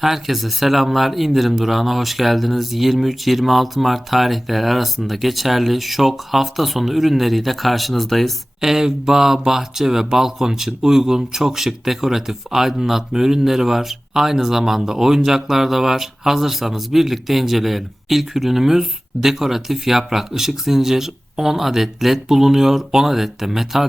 Herkese selamlar. İndirim durağına hoş geldiniz. 23-26 Mart tarihleri arasında geçerli şok hafta sonu ürünleriyle karşınızdayız. Ev, bağ, bahçe ve balkon için uygun çok şık dekoratif aydınlatma ürünleri var. Aynı zamanda oyuncaklar da var. Hazırsanız birlikte inceleyelim. İlk ürünümüz dekoratif yaprak ışık zincir. 10 adet led bulunuyor. 10 adet de metal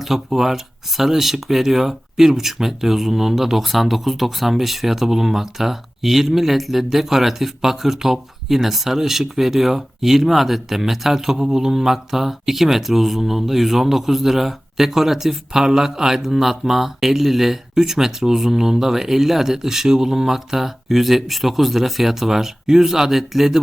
topu var. Sarı ışık veriyor. 1,5 metre uzunluğunda 99.95 fiyatı bulunmakta. 20 ledli dekoratif bakır top yine sarı ışık veriyor. 20 adet de metal topu bulunmakta. 2 metre uzunluğunda 119 lira. Dekoratif parlak aydınlatma 50'li 3 metre uzunluğunda ve 50 adet ışığı bulunmakta. 179 lira fiyatı var. 100 adet ledi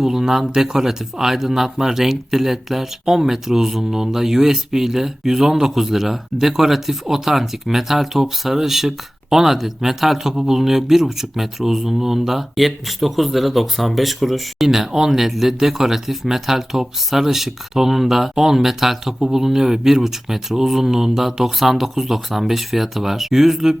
bulunan dekoratif aydınlatma renkli ledler 10 metre uzunluğunda USB ile 119 lira. Dekoratif otantik metal top sarı ışık 10 adet metal topu bulunuyor 1,5 metre uzunluğunda 79 lira 95 kuruş. Yine 10 ledli dekoratif metal top sarı ışık tonunda 10 metal topu bulunuyor ve 1,5 metre uzunluğunda 99.95 fiyatı var. Yüzlü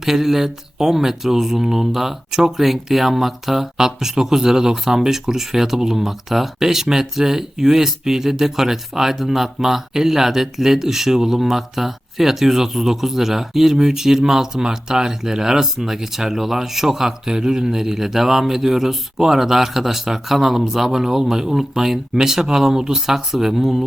peri led 10 metre uzunluğunda çok renkli yanmakta 69 lira 95 kuruş fiyatı bulunmakta. 5 metre USB ile dekoratif aydınlatma 50 adet led ışığı bulunmakta. Fiyatı 139 lira. 23-26 Mart tarihleri arasında geçerli olan şok aktüel ürünleriyle devam ediyoruz. Bu arada arkadaşlar kanalımıza abone olmayı unutmayın. Meşe palamudu saksı ve mumlu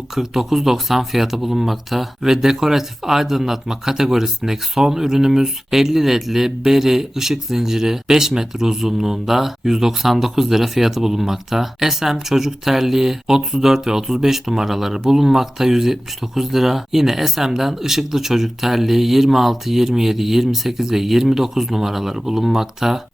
49.90 fiyatı bulunmakta ve dekoratif aydınlatma kategorisindeki son ürünümüz 50 ledli beri ışık zinciri 5 metre uzunluğunda 199 lira fiyatı bulunmakta. SM çocuk terliği 34 ve 35 numaraları bulunmakta 179 lira. Yine SM'den ışıklı çocuk terliği 26, 27, 28 ve 29 numaraları bulunmakta.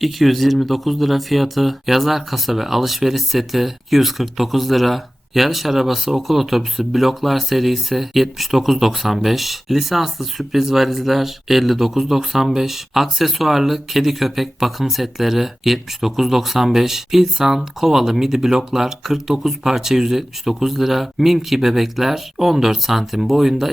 229 lira fiyatı. Yazar kasa ve alışveriş seti 249 lira. Yarış arabası okul otobüsü bloklar serisi 79.95. Lisanslı sürpriz valizler 59.95. Aksesuarlı kedi köpek bakım setleri 79.95. Pilsan kovalı midi bloklar 49 parça 179 lira. Minky bebekler 14 santim boyunda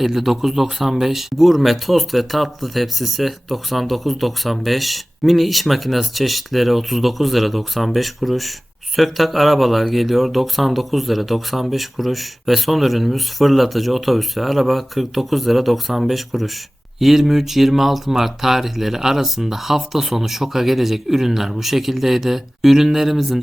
59.95. Gurme tost ve tatlı tepsisi 99.95. Mini iş makinesi çeşitleri 39 lira 95 kuruş. Söktak arabalar geliyor 99 lira 95 kuruş ve son ürünümüz fırlatıcı otobüs ve araba 49 lira 95 kuruş. 23-26 Mart tarihleri arasında hafta sonu şoka gelecek ürünler bu şekildeydi. Ürünlerimizin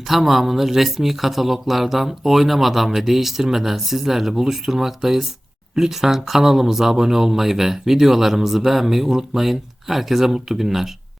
tamamını resmi kataloglardan oynamadan ve değiştirmeden sizlerle buluşturmaktayız. Lütfen kanalımıza abone olmayı ve videolarımızı beğenmeyi unutmayın. Herkese mutlu günler.